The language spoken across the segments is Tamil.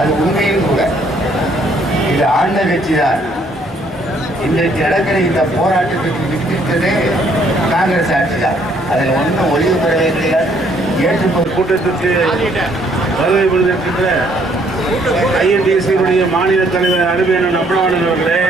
அது உண்மையும் கூட. இது ஆண்ட கட்சி தான் இன்றைக்கு நடக்கிற இந்த போராட்டத்துக்கு வித்திட்டதே காங்கிரஸ் ஆட்சி தான் அதில் ஒன்றும் ஒளிவு பெறவே கிடையாது. ஏற்று கூட்டத்திற்கு வருகை புரிந்திருக்கின்ற ஐஎன்டிசியினுடைய மாநில தலைவர் அருமையான நம்பளவாணன் அவர்களே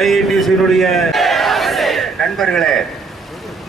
ஏஐடிசியினுடைய நண்பர்களே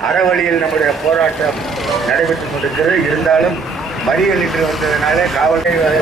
அறவழியில் நம்முடைய போராட்டம் நடைபெற்றுக் கொண்டிருக்கிறது. இருந்தாலும் மறியலிட்டு வந்ததுனால வந்ததனால காவல்துறை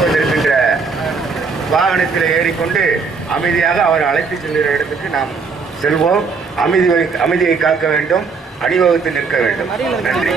கொண்டு வாகனத்தில் ஏறிக்கொண்டு அமைதியாக அவர் அழைத்து செல்கிற இடத்துக்கு நாம் செல்வோம். அமைதி அமைதியை காக்க வேண்டும். அணிவகுத்து நிற்க வேண்டும். நன்றி.